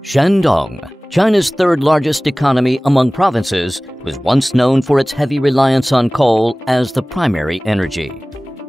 Shandong, China's third largest economy among provinces, was once known for its heavy reliance on coal as the primary energy.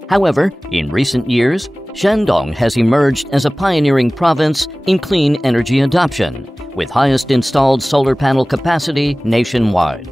However, in recent years, Shandong has emerged as a pioneering province in clean energy adoption, with highest installed solar panel capacity nationwide.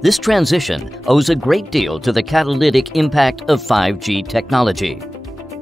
This transition owes a great deal to the catalytic impact of 5G technology.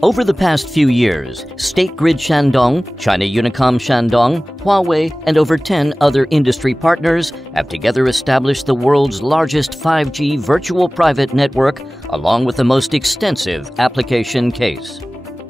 Over the past few years, State Grid Shandong, China Unicom Shandong, Huawei, and over 10 other industry partners have together established the world's largest 5G virtual private network, along with the most extensive application case.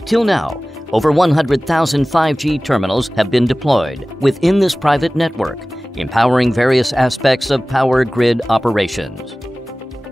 Till now, over 100,000 5G terminals have been deployed within this private network, empowering various aspects of power grid operations.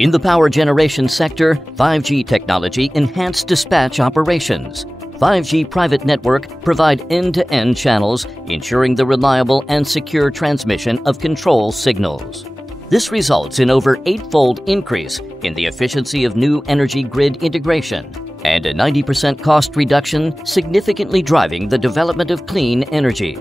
In the power generation sector, 5G technology enhanced dispatch operations. 5G private network provide end-to-end channels, ensuring the reliable and secure transmission of control signals. This results in over eightfold increase in the efficiency of new energy grid integration and a 90% cost reduction, significantly driving the development of clean energy.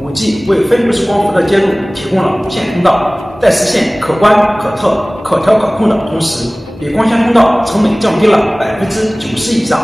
五 G 为非布式光伏的接入提供了无线通道，在实现可观、可测、可调可控的同时，比光纤通道成本降低了百分之九十以上。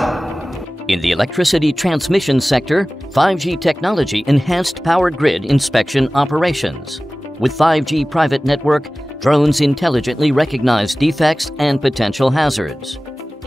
In the electricity transmission sector, 5G technology enhanced power grid inspection operations. With 5G private network, drones intelligently recognize defects and potential hazards.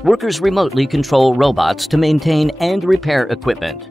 Workers remotely control robots to maintain and repair equipment.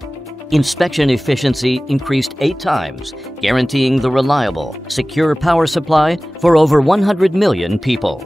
Inspection efficiency increased eight times, guaranteeing the reliable, secure power supply for over 100 million people.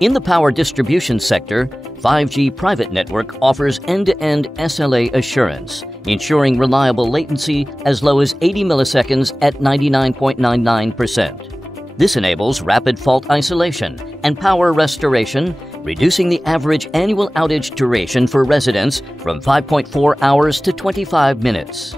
In the power distribution sector, 5G private network offers end-to-end SLA assurance, ensuring reliable latency as low as 80 milliseconds at 99.99%. This enables rapid fault isolation and power restoration reducing the average annual outage duration for residents from 5.4 hours to 25 minutes.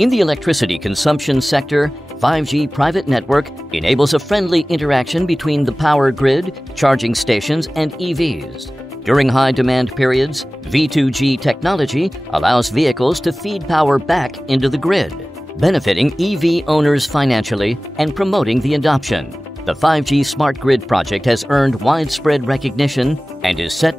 In the electricity consumption sector, 5G private network enables a friendly interaction between the power grid, charging stations, and EVs. During high demand periods, V2G technology allows vehicles to feed power back into the grid, benefiting EV owners financially and promoting the adoption. The 5G Smart Grid project has earned widespread recognition and is set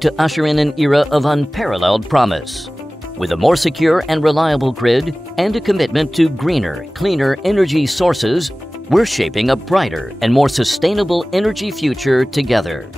to usher in an era of unparalleled promise. With a more secure and reliable grid and a commitment to greener, cleaner energy sources, we're shaping a brighter and more sustainable energy future together.